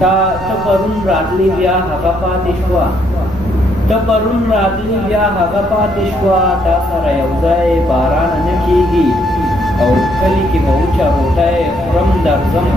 تا ته پرون راتلی بیا هغه پاتې شوه ته پرون راتلی بیا هغه پاتې شوه تا سره یو ځای باران نه کیږي او کلی کې به وچه روټه خورم درځم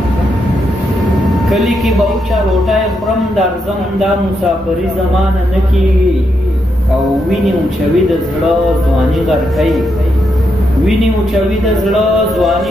کلی کې به وچه روټه خورم درځم دا مسافري زمانه نه کیږي او ویني اوچوي د زړه ځواني غرقوي ویني اوچوي د زړه ځواني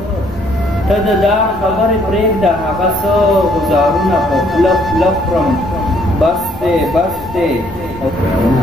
ته د دار خبرې پرېږده هغه څه ګزارونه په خوله خوله خورم بس دی بس دی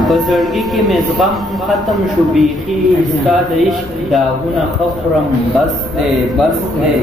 په زړګي کې مې زغم ختم شو بیخي ستا د عشق داغونه ښه خورم بس دی بس دی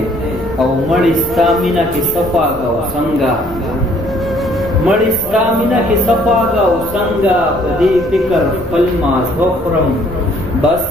او مړې ستا مینه کې څه خواږه او څنګه مړې ستا مینه کې څه خواږه او څنګه په دې فکر خپل مازغه خورم بس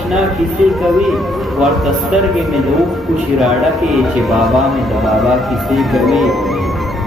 اشنا کیسې کوې ورته سترګې مې د اوښکو شي راډکې یې چې بابا مې د بابا کیسې کوې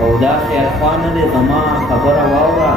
او دا خیر خوا نه دی زما خبره واوره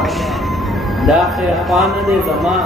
دا خیر خوا نه دی زما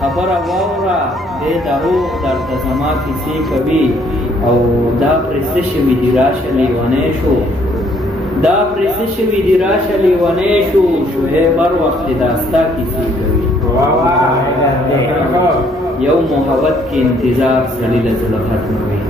خبره واوره دی دروغ درته زما کیسې کوي او دا پرې څه شوي دي راشه لیونی شو دا پرې څه شوي دي راشه لیونی شو شعیب هر وخت دا ستا کیسې کوي یو محبت کې انتظار سړی له زړه ختموي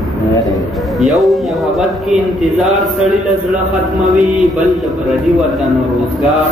یو محبت کې انتظار سړی له زړه ختموي بل د پردي وطن روزګار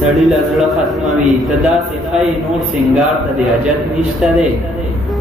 سړی له زړه ختموي ته داسې ښایي نور سنګار ته د حاجت نشته دی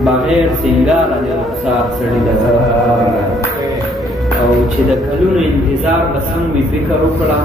بغیر سنګاره صاحب سړي د زړه خبره ده او چې د کلونو انتظار به سم وي فکر وکړه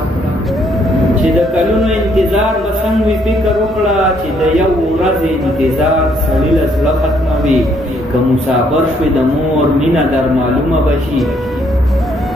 چې د کلونو انتظار به سم وي فکر وکړه چې د یو ورځې انتظار سړي له زړه ختموي که مسافر شوې د مور مینه در معلومه به شي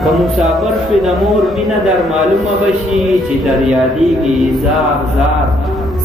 که مسافر شوې د مور مینه در معلومه به شي چې در یادېږي زار زار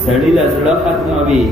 سړي له زړه ختموي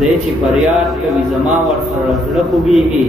دی چې فریاد کوي زما ور زړه خوږیږي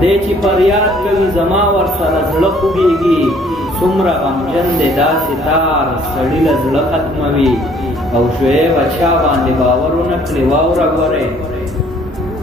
دی چې فریاد کوي زما ورسره زړه خوږیږي څومره غمجن دی دا ستار سړي له زړه ختموي او شعیب چا باندې باور ونه کړي واوره ګورې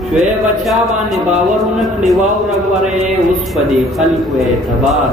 شعیب چا باندې باور ونه کړي واوره ګورې اوس په دې خلکو اعتبار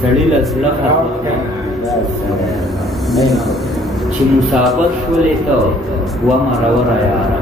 سړي له زړه ختموي چې مسافر شولې ته ومر وره یارا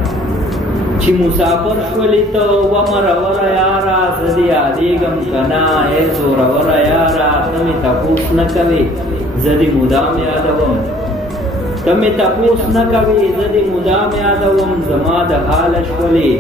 چې مسافر شولې ته ومر وره یارا زه دې یادېږم که نه ای زوره وره یارا ته مې تپوس نه کوې زه دې مدام یادوم ته مې تپوس نه کوې زه دې مدام یادوم زما د حاله شولې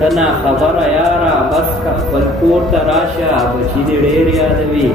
ته نا خبره یارا بس که خپل کور ته راشه بچي دې ډېر یادوي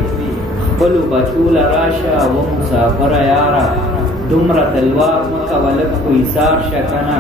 خپل بچو لراشه و مسافر یارا دومره تلوار مکه ولک خو ایثار شکنه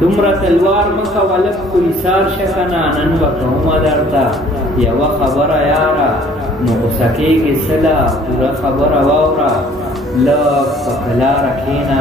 دومره تلوار مکه ولک خو ایثار شکنه نن به کومه درته یوه خبره یاره نو غوسه کېږې سله پوره خبره واوره لږ په کلاره کښېنه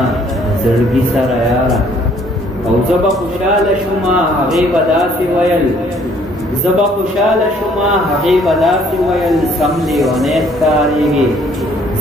زړګي سره یاره او زه به خوشحاله شوم هغې به داسې ویل زه به خوشاله شوم هغې به داسې ویل سم لیونی ښکارېږي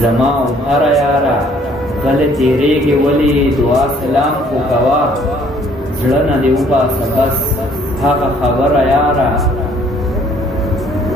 زما او هره یاره غلې تېرېږې ولې دعا سلام خو کوه زړه نه دې وباسه بس هغه خبره یاره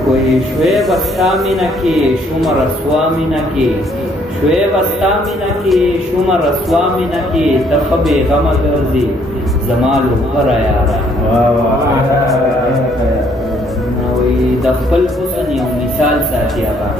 وایي شوې به ستا مینه کې شومه رسوا مینه کې شوې به ستا مینه کې شومه رسوا مینه کې ته ښه بېغمه ګرځې زما لوخره یاره د خپل حسن یو مثال ساتي هغه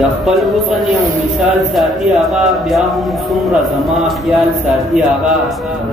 د خپل حسن یو مثال ساتي هغه بیا هم څومره زما خیال ساتي هغه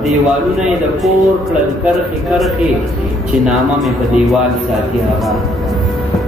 دیوالونه یې د کور کړل کرښې کرښې چې نامه مې په دیوال ساتي هغه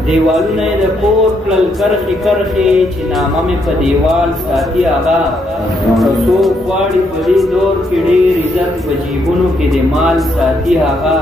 دیوالونه یې د کور کړل کرښې کرښې چې نامه مې په دیوال ساتي هغه که څوک غواړي په دې دور کې ډېر عزت په جیبونو کې د مال ساتي هغه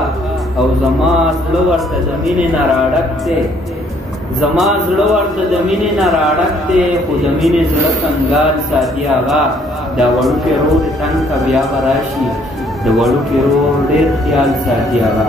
او زما زړه ورته د مینې نه راډک دی زما زړه ورته د مینې نه راډک دی خو د مینې زړه کنګال ساتي هغه دا وړوکی رور تنګ که بیا به راشي د وړوکی رور ډېر خیال ساتي هغه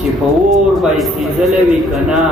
چې په اور به یې سېزلی وي که نه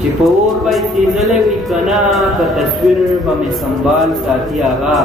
چې په اور به یې کېدلی وي که نه که تصویر به مې سنبال ساتي هغه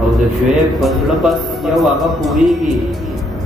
او د شعیب په زړه بس یو هغه پوهېږي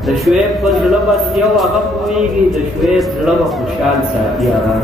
د شعیب په زړه بس یو هغه پوهېږي د شعیب زړه به خوشحال ساتي هغه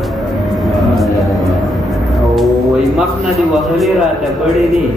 او وایي مخ نه دې وهلې راته بړې دي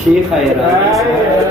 شیخه یې راته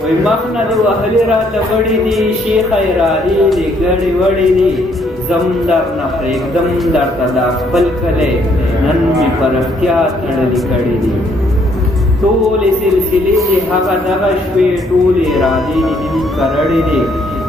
وای مخ نه دی وهلی راته بړی دی شیخه ارادې دی ګړې وړې دی زم در نه پرېږدم درته دا خپل کلی نن مې په رښتیا تړلي کړي دي ټولې سلسلې دې هغه دغه شوې ټولې ارادې دې نیم کرړې دي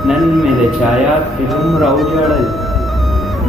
نن مې د چایات کې دومره وژړل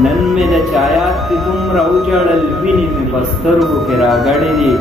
نن مې د چایات کې دومره وژړل وینې مې په سترګو کې راګړې دي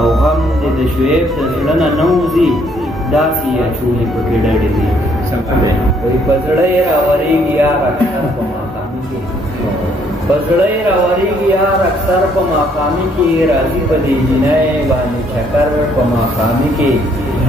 او غم دې د شعیب د زړه نه نه وځي داسې یا چولې په کې ډډې دي وایي په زړه یې راورېږي یار اکثر په ماښامي کې په زړه یې راورېږي یار اکثر په ماښامي کې راځي په دې جینۍ باندې چکر په ماښامي کې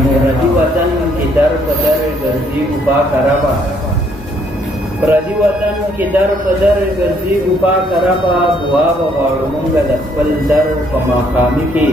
پردي وطن کې در په در ګرځي اوبا کربه پردي وطن کې در په در ګرځېږو پاکه ربه دعا به غواړو مونږه د خپل در په ماښامي کې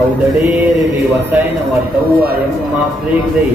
او د ډېرې بېوسۍ نه ورته ووایم ما پرېږدئ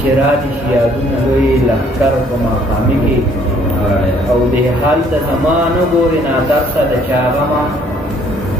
چې را دې شي یادونه لوی لښکر په ماښامي کې او دې هلته زما نه ګورې ناترسه د چا غمه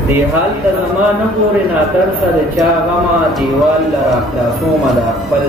دې هلته زما نه ګورې ناترسه د چا غمه دیوال له راخلاصومه دا خپل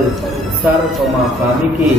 سر په ماښامي کې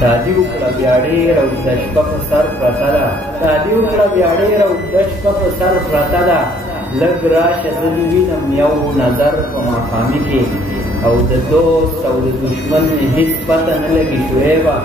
تادي وکړه بیا ډېره اوږده شپه په سر پرته ده تادي وکړه بیا ډېره اوږده شپه په سر پرته ده لږ راشه زه دې وینم یو نظر په ماښامي کې او د دوست او د دشمن مې هېڅ پته نه لګي شعیبه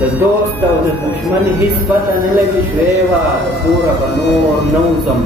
د دوست او د دښمن هیڅ پته نه لګي شوې وه د کوره به نور نه وځم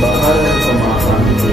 بهر په ماښام کې